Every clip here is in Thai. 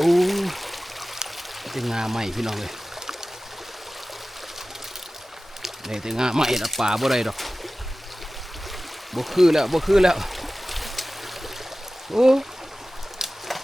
โอ้เป็นงาใหม่พี่น้องเลยนี่แต่งาใหม่ละป่าบ่ได้ดอกบ่คือแล้วบ่คือแล้วโอ้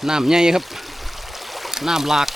น้ำใหญ่ครับน้ำหลาก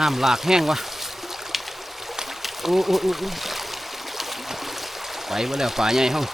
น้ำหลากแห้งวะอ้โอ้โอ้โอ้ไปมาแล้วป่าใหญ่ห้อง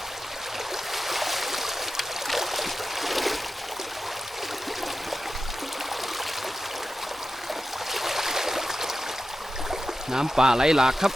น้ำป่าไหลหลากครับ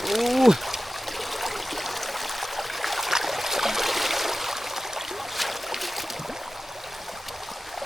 โอ้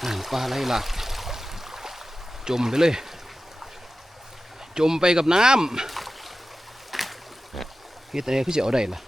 น้ำปลาไหลหลาก จมไปเลย จมไปกับน้ำเฮ็ดอะไรคือสิเอาได้ล่ะ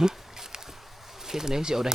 ฮะเฮ็ดอะไรคือสิเอาได้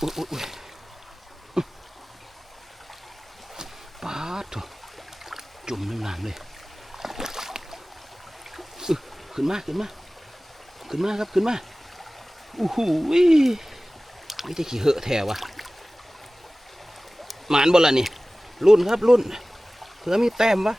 อุ้ยอุ้ยอุ้ยอื้อ ปาดโถจมน้ำน้ำเลย ขึ้นมาขึ้นมาขึ้นมาครับขึ้นมาอู้หูยนี่จะขี่เหอะแถวะหมานบ่ละนี่ รุ่นครับรุ่นเผื่อมีแต้มวะ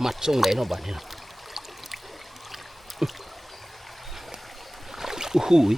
หมัดทรงไหนเนาะบัดนี้เนาะโอ้หย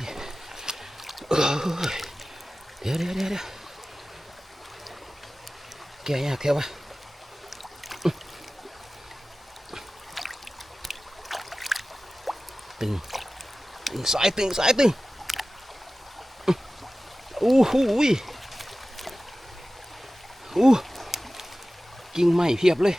เอ้ยเดี๋ยวเดี๋ยวเดี๋ยว เดี๋ยวแกยากแค่วะตึงตึงสายตึงสายตึงอื้อโอ้ยอู้กิ่งไม้เพียบเลย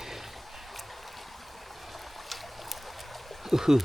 อื้อหือ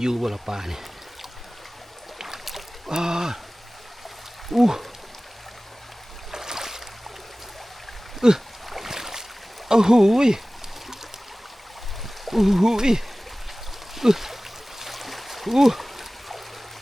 อยู่บนละป่าเนี่ยอ้าอู้ เออเอาหูยอู้หูยเอออู้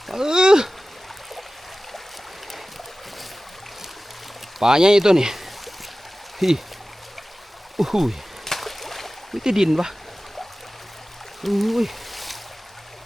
เออป่าใหญ่ตัวนี้พี่โอ้โหยวิตดินวะอุ้ย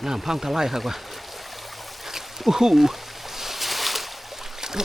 น้ำพังทลายครับวะโอ้โห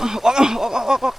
ออกออกออกออก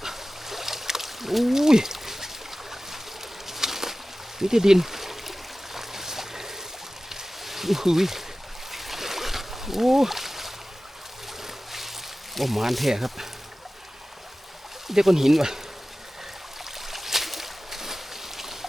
ออ กออกอุ้ยวิตดินโอ้หยโอ้บ่หมานแท้ครับเด็กก้อนหินวะ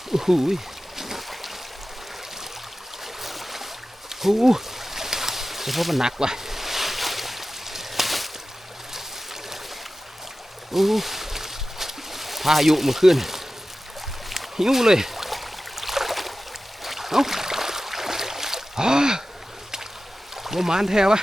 โอ้โหยโอ้เฉพาะมันหนักว่ะโอ้พายุมื่อคืนหิวเลย เอ้าอ้าบ่หมานแท้วะ